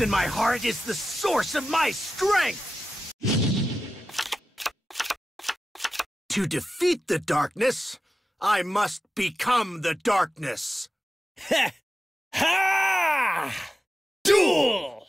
in my heart is the source of my strength! To defeat the darkness, I must become the darkness. Ha! Ha! Duel!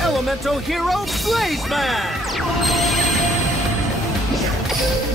Elemental Hero Blazeman!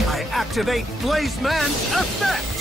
I activate Blazeman's effect!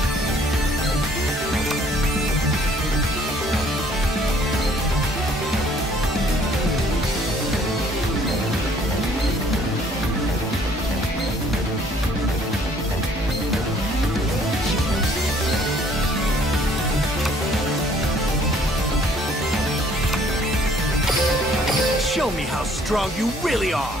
Show me how strong you really are.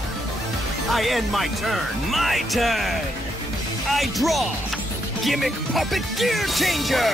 I end my turn. My turn! I draw! Gimmick Puppet Gear Changer!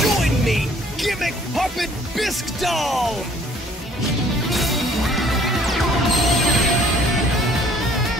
Join me, Gimmick Puppet Bisque Doll!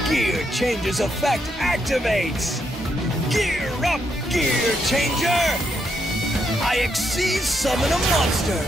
Gear Changer's effect activates! Gear up, Gear Changer! I Xyz summon a monster!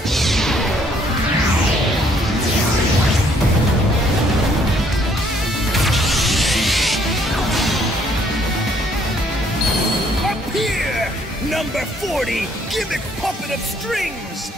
Here! Number 40, Gimmick Puppet of Strings!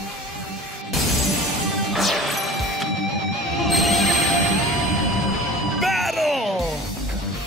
Battle!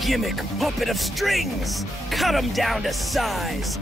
Gimmick Puppet of Strings! Cut him down to size!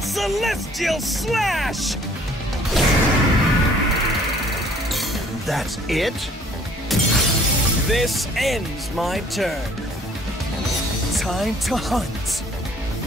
Celestial Slash! That's it? This ends my turn. Time to hunt.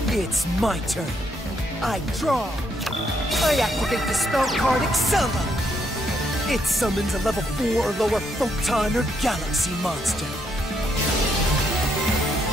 It's my turn. I draw. I activate the spell card Excella. It summons a level 4 or lower photon or galaxy monster.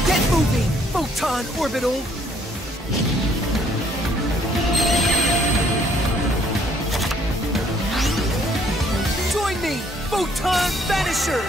Get moving, photon orbital! Photon Vanisher!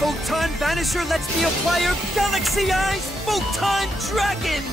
Photon Vanisher lets me acquire Galaxy Eyes Photon Dragon!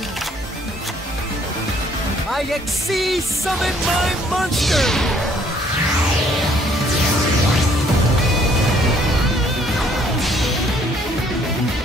I Xyz summon my monster!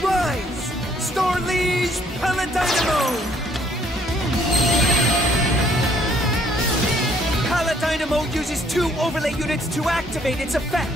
Rise! Star Liege Paladynamo! Paladynamo uses two overlay units to activate its effect.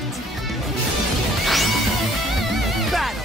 Battle!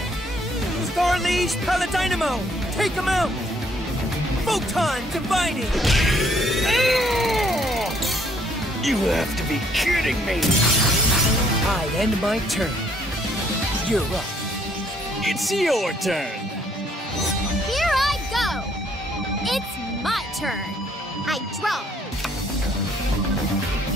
Star Liege Paladynamo! Take him out! Photon Divining! You have to be kidding me! I end my turn. You're up. It's your turn! Here I go! It's my turn! I draw.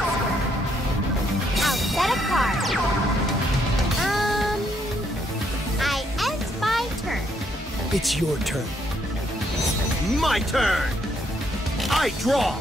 I'll set a card. Um, I end my turn. It's your turn. My turn! I draw!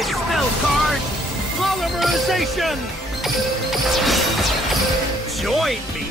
My spell card, Polymerization! Join me!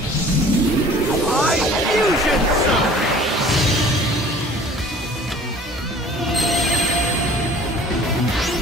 I fusion summon!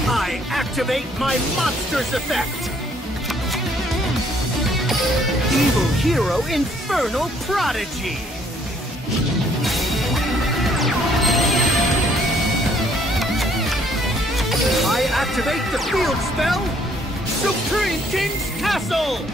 I activate my monster's effect! Evil Hero Infernal Prodigy! I activate the field spell, Supreme King's Castle!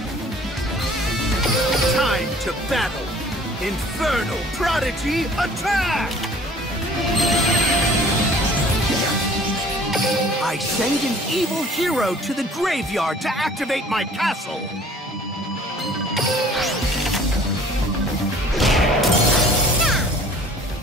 Time to battle! Infernal Prodigy attack! I send an evil hero to the graveyard to activate my castle. Now,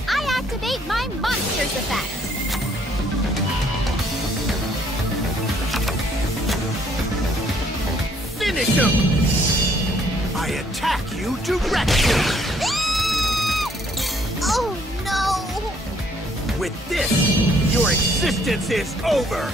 I activate my monsters effect. Finish him! I attack you directly. Oh no! With this, your existence is over.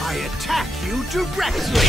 I attack you directly.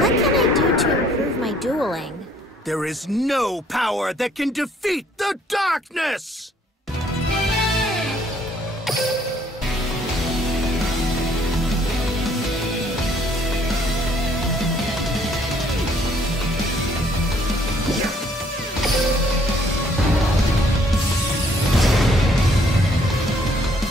What can I do to improve my dueling? There is no power that can defeat the darkness!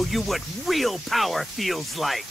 Show you what real power feels like.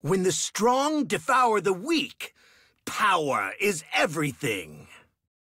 When the strong devour the weak, power is everything.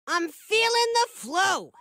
I'm feeling the flow.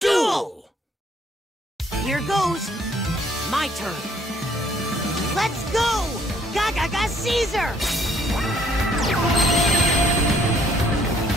Duel! Here goes. My turn. Let's go! Gagaga Caesar!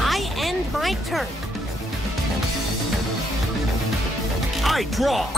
I end my turn. I draw!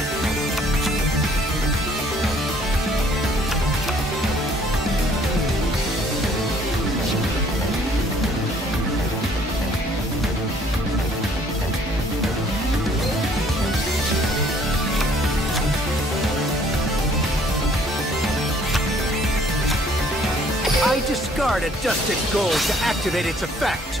Discard a dusted gold to activate its effect.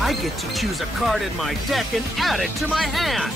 I get to choose a card in my deck and add it to my hand.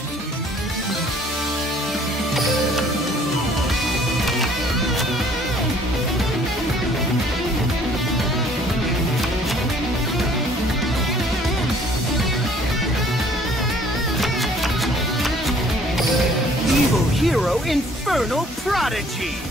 Evil Hero Infernal Prodigy!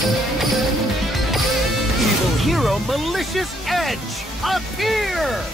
Evil Hero Malicious Edge, appear!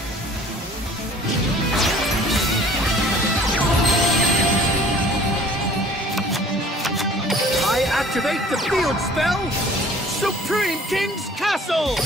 I activate the field spell, Supreme King's Castle!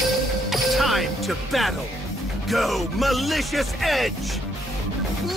Time to battle! Go, Malicious Edge!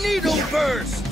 Needle Burst!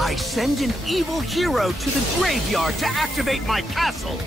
I send an evil hero to the graveyard to activate my castle!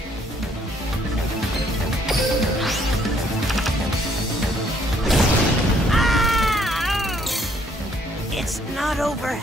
It's not over.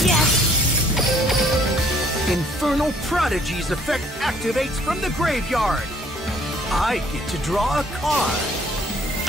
Yes! Infernal Prodigy's effect activates from the graveyard. I get to draw a card.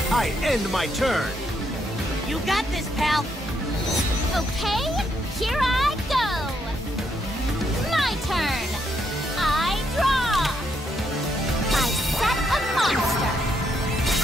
I end my turn. You got this, pal. Okay, here I go. My turn. I draw. I set a monster.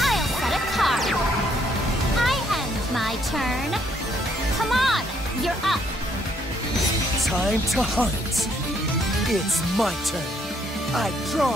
I'll set a card. I end my turn. You're up. Time to hunt. It's my turn. I draw.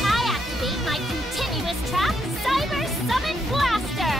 I activate my continuous trap Cyber Summon Blaster.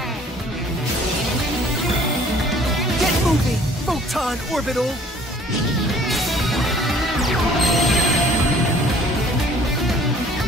Get moving, Photon Orbital.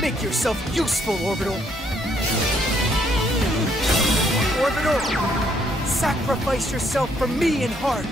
Make yourself useful, Orbital. Orbital, sacrifice yourself for me in Heart.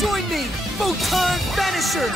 Join me, Photon Vanisher!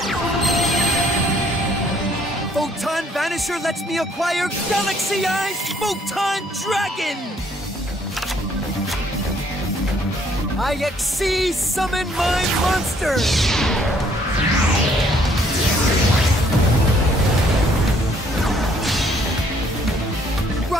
Photon Vanisher lets me acquire Galaxy Eyes Photon Dragon! I Xyz summon my monster!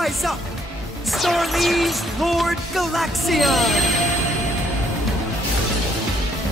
Rise up! Star Liege Lord Galaxion!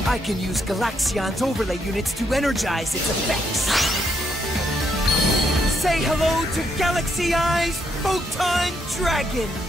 I can use Galaxion's overlay units to energize its effects. Say hello to Galaxy Eyes Photon Dragon!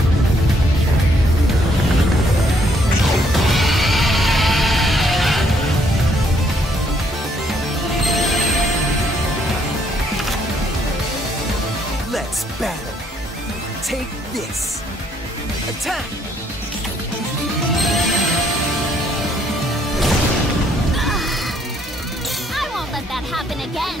Happen again.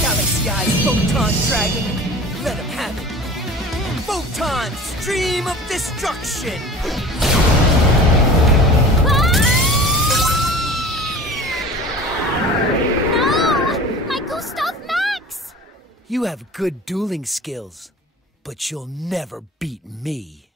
Galaxy Eyes Photon Dragon. Let him have it. Photon Stream of Destruction! Ah! No! My Gustav Max! You have good dueling skills, but you'll never beat me.